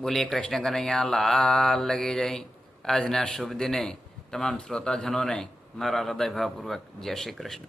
બોલીએ કૃષ્ણ કનૈયા લાલ લગી જાય આજના શુભ દિને તમામ શ્રોતાજનોને મારા હૃદયભાવપૂર્વક જય શ્રી કૃષ્ણ.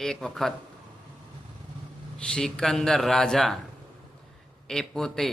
એક વખત સિકંદર રાજા એ પોતે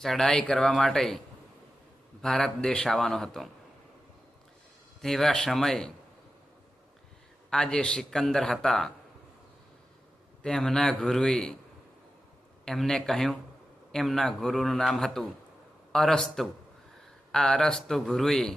ચડાઈ કરવા માટે ભારત દેશ આવવાનો હતો. તેવા સમયે આ જે સિકંદર હતા, તેમના ગુરુએ એમને કહ્યું, એમના ગુરુનું નામ હતું અરસ્તુ. આ અરસ્તુ ગુરુએ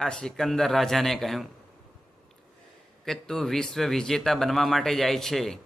આ સિકંદર રાજાને કહ્યું કે, તું વિશ્વ વિજેતા બનવા માટે જાય છે,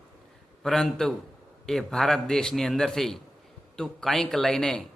પરંતુ એ ભારત દેશની અંદરથી તું કંઈક લઈને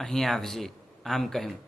અહીં આવજે. આમ કહ્યું.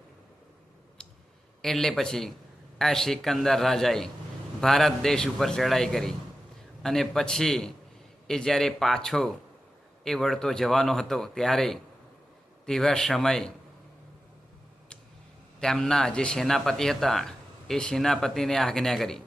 એટલે પછી આ સિકંદર રાજાએ ભારત દેશ ઉપર ચડાઈ કરી અને પછી એ જ્યારે પાછો એ વળતો જવાનો હતો ત્યારે તેવા સમય તેમના જે સેનાપતિ હતા, એ સેનાપતિને આજ્ઞા કરી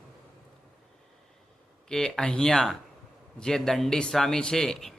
કે અહીંયા જે દંડી સ્વામી છે,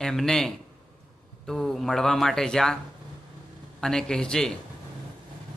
એમને તું મળવા માટે જા અને કહેજે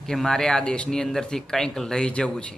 કે મારે આ દેશની અંદરથી કંઈક લઈ જવું છે.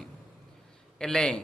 એટલે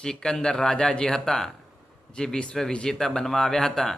સિકંદર રાજા જે હતા, જે વિશ્વ વિજેતા બનવા આવ્યા હતા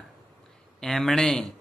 એમણે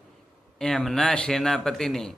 એમના સેનાપતિને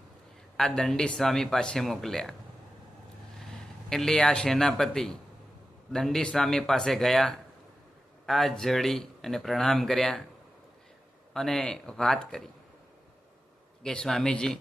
આ દંડી સ્વામી પાસે મોકલ્યા. એટલે આ સેનાપતિ દંડી સ્વામી પાસે ગયા, આ જડી અને પ્રણામ કર્યા અને વાત કરી કે, સ્વામીજી,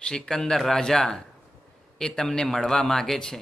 સિકંદર રાજા એ તમને મળવા માગે છે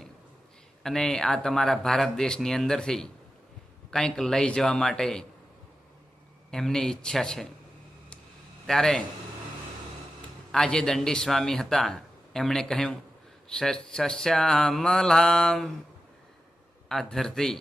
અને આ તમારા ભારત દેશની અંદરથી કંઈક લઈ જવા માટે એમની ઈચ્છા છે. ત્યારે આ જે દંડી સ્વામી હતા, એમણે કહ્યું સશ્યામલામ આ ધરતી,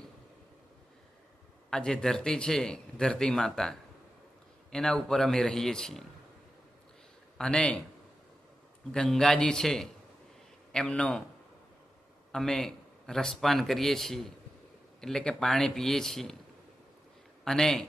આ જે ધરતી છે, ધરતી માતા, એના ઉપર અમે રહીએ છીએ. અને ગંગાજી છે, એમનો અમે રસપાન કરીએ છીએ, એટલે કે પાણી પીએ છીએ. અને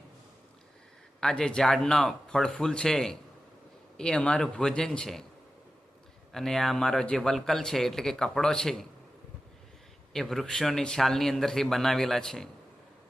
આ જે ઝાડનો ફળફૂલ છે, એ અમારું ભોજન છે. અને આ અમારો જે વલકલ છે, એટલે કે કપડો છે, એ વૃક્ષોની છાલની અંદરથી બનાવેલા છે,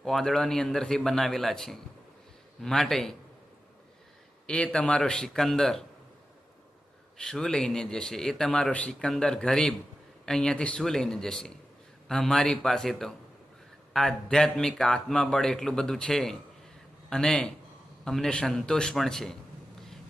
વાદળોની અંદરથી બનાવેલા છે. માટે એ તમારો સિકંદર શું લઈને જશે? એ તમારો સિકંદર ગરીબ અહીંયાથી શું લઈને જશે? અમારી પાસે તો આધ્યાત્મિક આત્માબળ એટલું બધું છે. અને અમને સંતોષ પણ છે.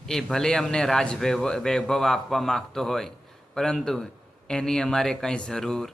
એ ભલે અમને રાજ વૈભવ આપવા માગતો હોય, પરંતુ એની અમારે કંઈ જરૂર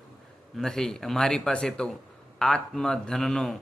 નથી. અમારી પાસે તો આત્મધનનું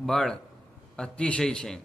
બળ અતિશય છે.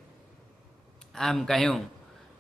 આમ કહ્યું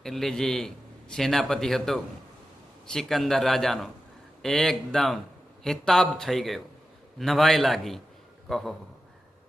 એટલે જે સેનાપતિ હતો, સિકંદર રાજાનો, એકદમ હિતાબ થઈ ગયો. નવાઈ લાગી. કહો,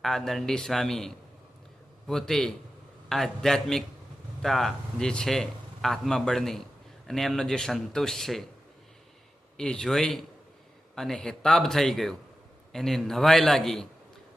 આ દંડી સ્વામી પોતે આધ્યાત્મિકતા જે છે, આત્મબળની અને એમનો જે સંતોષ છે, એ જોઈ અને હેતાબ થઈ ગયો. એને નવાઈ લાગી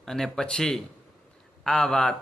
અને પછી આ વાત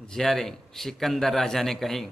જ્યારે સિકંદર રાજાને કહી,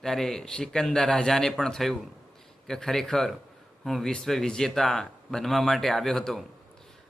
ત્યારે સિકંદર રાજાને પણ થયું કે ખરેખર હું વિશ્વ વિજેતા બનવા માટે આવ્યો હતો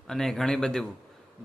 અને ઘણી બધું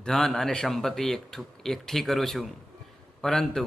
ધન અને સંપત્તિ એકઠું, એકઠી કરું છું. પરંતુ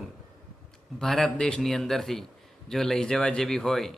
ભારત દેશની અંદરથી જો લઈ જવા જેવી હોય,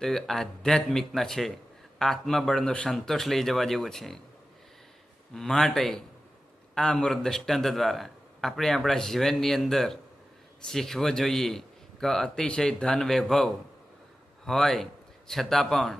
તો એ આધ્યાત્મિકતા છે. આત્મબળનો સંતોષ લઈ જવા જેવો છે. માટે આ મૂળ દૃષ્ટાંત દ્વારા આપણે આપણા જીવનની અંદર શીખવો જોઈએ કે અતિશય ધન વૈભવ હોય છતાં પણ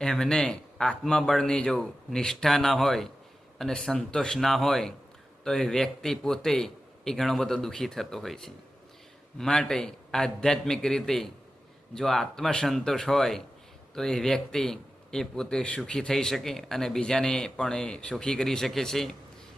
એમને આત્મબળની જો નિષ્ઠા ના હોય અને સંતોષ ના હોય, તો એ વ્યક્તિ પોતે એ ઘણો બધો દુઃખી થતો હોય છે. માટે આધ્યાત્મિક રીતે જો આત્મસંતોષ હોય, તો એ વ્યક્તિ એ પોતે સુખી થઈ શકે અને બીજાને પણ એ સુખી કરી શકે છે.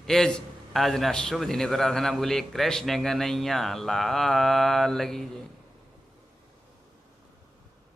એ જ આજના શુભ દિને પ્રાર્થના બોલીએ કૃષ્ણ ગનૈયા લાલ લગી જાય.